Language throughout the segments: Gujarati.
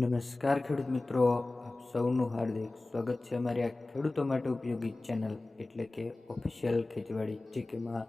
નમસ્કાર ખેડૂત મિત્રો આપ સૌનું હાર્દિક સ્વાગત છે અમારી આ ખેડૂતો માટે ઉપયોગી ચેનલ એટલે કે ઓફિશિયલ ખેતીવાડી જીકેમાં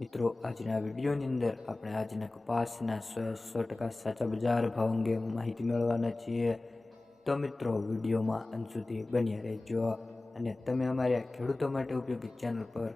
મિત્રો આજના વિડીયોની અંદર આપણે આજના કપાસના સો ટકા સાચા બજાર ભાવ અંગે માહિતી મેળવવાના છીએ તો મિત્રો વિડીયોમાં અંત સુધી બન્યા રહેજો અને તમે અમારી આ ખેડૂતો માટે ઉપયોગી ચેનલ પર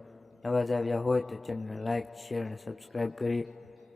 નવા જ આવ્યા હોય તો ચેનલને લાઇક શેર અને સબસ્ક્રાઈબ કરી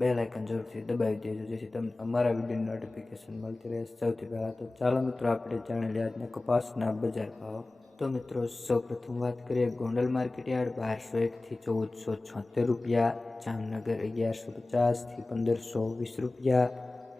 બેલ આઇકન જરૂરથી દબાવી દેજો જેથી તમને અમારા વિડીયો નોટિફિકેશન મળતી રહે સૌથી પહેલાં તો ચાલો મિત્રો આપણે જાણી લઈએ આજના કપાસના બજાર ભાવ તો મિત્રો સૌપ્રથમ વાત કરીએ ગોંડલ માર્કેટ યાર્ડ બારસો એકથી ચૌદસો છોતેર રૂપિયા જામનગર અગિયારસો પચાસથી પંદરસો વીસ રૂપિયા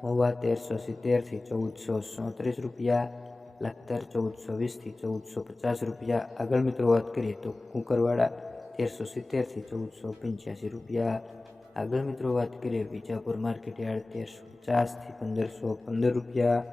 મહુવા તેરસો સિત્તેરથી ચૌદસો ચોત્રીસ રૂપિયા લખતર ચૌદસો વીસથી ચૌદસો પચાસ રૂપિયા આગળ મિત્રો વાત કરીએ તો કુકરવાડા તેરસો સિત્તેરથી ચૌદસો પંચ્યાસી રૂપિયા આગળ મિત્રો વાત કરીએ વિજાપુર માર્કેટ યાર્ડ તેરસો પચાસથી પંદરસો પંદર રૂપિયા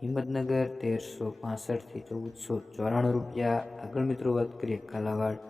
હિંમતનગર તેરસો પાસઠથી ચૌદસો ચોરાણું રૂપિયા આગળ મિત્રો વાત કરીએ કાલાવાડ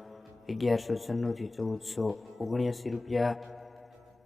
અગિયારસો છન્નુંથી ચૌદસો ઓગણ્યાસી રૂપિયા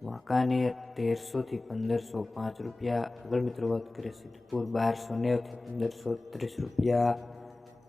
વાંકાનેર તેરસોથી પંદરસો પાંચ રૂપિયા આગળ મિત્રો વાત કરીએ સિદ્ધપુર બારસો નેવથી પંદરસો ત્રીસ રૂપિયા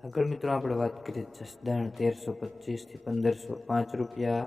આગળ મિત્રો આપણે વાત કરીએ જસદણ તેરસો પચીસથી પંદરસો પાંચ રૂપિયા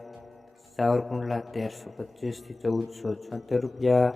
ठावरकुंडला 1325 થી 1476 રૂપિયા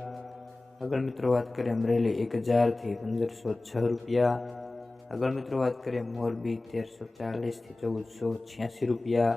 અગર મિત્રો વાત કરેમ રેલે 1000 થી 1506 રૂપિયા અગર મિત્રો વાત કરે મોરબી 1340 થી 1486 રૂપિયા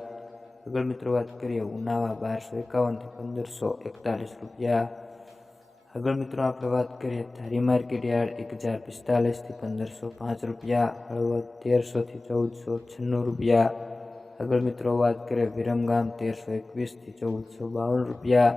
અગર મિત્રો વાત કરે ઉનાવા બાર 551 થી 1541 રૂપિયા અગર મિત્રો આપડે વાત કરીએ ધરી માર્કેટયાર્ડ 1045 થી 1505 રૂપિયા હળવત 1300 થી 1496 રૂપિયા આગળ મિત્રો વાત કરીએ વિરમગામ તેરસો એકવીસથી ચૌદસો બાવન રૂપિયા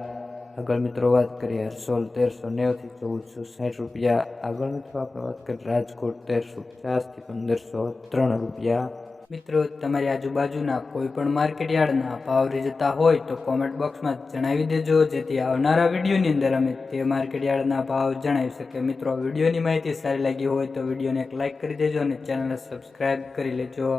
આગળ મિત્રો વાત કરીએ હરસોલ તેરસો નેવથી ચૌદસો સાઠ રૂપિયા આગળ મિત્રો આપણે વાત કરીએ રાજકોટ તેરસો પચાસથી પંદરસો ત્રણ રૂપિયા મિત્રો તમારી આજુબાજુના કોઈ પણ માર્કેટયાર્ડના ભાવ રીજતા હોય તો કોમેન્ટ બોક્સમાં જણાવી દેજો જેથી આવનારા વિડીયોની અંદર અમે તે માર્કેટયાર્ડના ભાવ જણાવી શકીએ મિત્રો વિડીયોની માહિતી સારી લાગી હોય તો વિડીયોને એક લાઇક કરી દેજો અને ચેનલને સબસ્ક્રાઇબ કરી લેજો